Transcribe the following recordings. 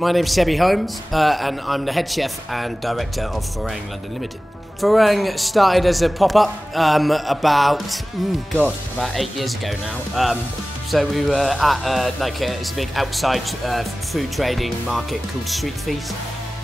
My name's Sebby Holmes, uh, and I'm the head chef and director of Farang London Limited. Farang started as a pop-up um, about, ooh, God, about eight years ago now. Um, so we were at uh, like a, it's a big outside uh, food trading market called Street Feast.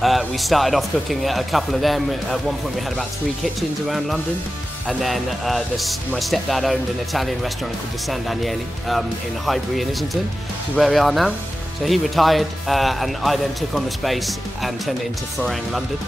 Uh, we started off cooking at a couple of them. At one point, we had about three kitchens around London, and then uh, this, my stepdad owned an Italian restaurant called the San Daniele um, in Highbury in Islington, which is where we are now. So he retired, uh, and I then took on the space and turned it into Farang London.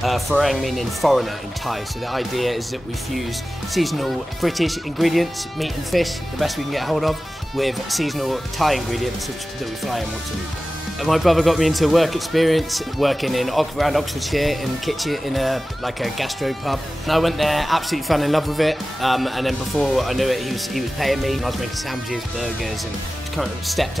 Uh, meaning foreigner in Thai. So the idea is that we fuse seasonal British ingredients, meat and fish, the best we can get hold of, with seasonal Thai ingredients which, that we fly in once a week. My brother got me into work experience, working in around Oxfordshire in kitchen in a like a gastro pub. And I went there, absolutely fell in love with it. Um, and then before I knew it, he was he was paying me. I was making sandwiches, burgers, and kind of stepped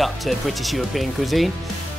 up to British European cuisine.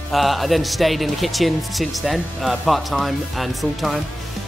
Uh, I then stayed in the kitchen since then, uh, part-time and full-time.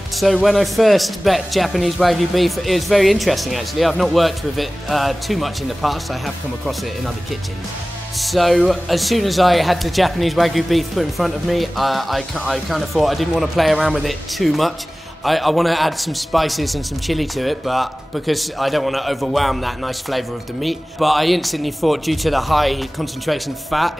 So when I first met Japanese Wagyu beef, it was very interesting actually. I've not worked with it uh, too much in the past, I have come across it in other kitchens. So as soon as I had the Japanese Wagyu beef put in front of me, I, I kind of thought I didn't want to play around with it too much. I, I want to add some spices and some chili to it, but because I don't want to overwhelm that nice flavour of the meat. But I instantly thought, due to the high concentration fat,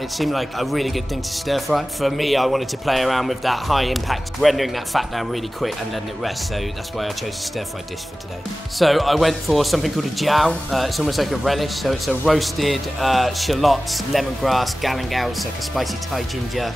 it seemed like a really good thing to stir fry. For me, I wanted to play around with that high impact, rendering that fat down really quick and letting it rest. So that's why I chose a stir fry dish for today. So I went for something called a jiao. Uh, it's almost like a relish. So it's a roasted uh, shallots, lemongrass, galangal, it's like a spicy Thai ginger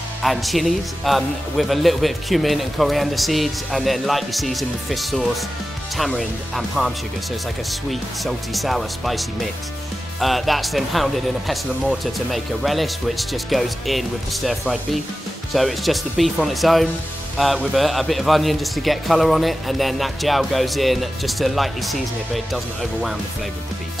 and chilies um, with a little bit of cumin and coriander seeds and then lightly seasoned with fish sauce, tamarind and palm sugar. So it's like a sweet, salty, sour, spicy mix. Uh, that's then pounded in a pestle and mortar to make a relish, which just goes in with the stir-fried beef. So it's just the beef on its own, uh, with a, a, bit of onion just to get colour on it, and then that jiao goes in just to lightly season it, but it doesn't overwhelm the flavour of the beef.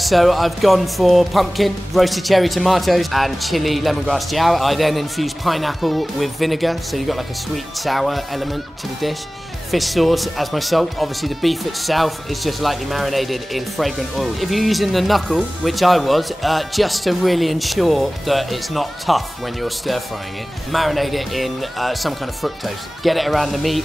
So I've gone for pumpkin, roasted cherry tomatoes, and chili lemongrass jiao. I then infuse pineapple with vinegar, so you've got like a sweet sour element to the dish fish sauce as my salt. Obviously the beef itself is just lightly marinated in fragrant oil. If you're using the knuckle, which I was, uh, just to really ensure that it's not tough when you're stir frying it, marinate it in uh, some kind of fructose. Get it around the meat,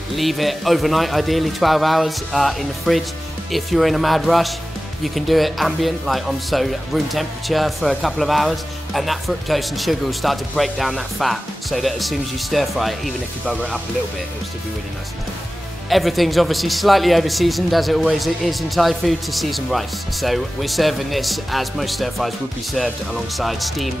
leave it overnight, ideally 12 hours uh, in the fridge. If you're in a mad rush, you can do it ambient, like on so room temperature for a couple of hours, and that fructose and sugar will start to break down that fat so that as soon as you stir fry it, even if you bugger it up a little bit, it will still be really nice and tender. Everything's obviously slightly over seasoned, as it always is in Thai food, to season rice. So we're serving this as most stir fries would be served alongside steamed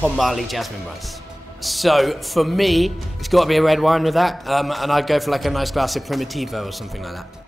barley jasmine rice. So for me, it's got to be a red wine with that, um, and I'd go for like a nice glass of Primitivo or something like that.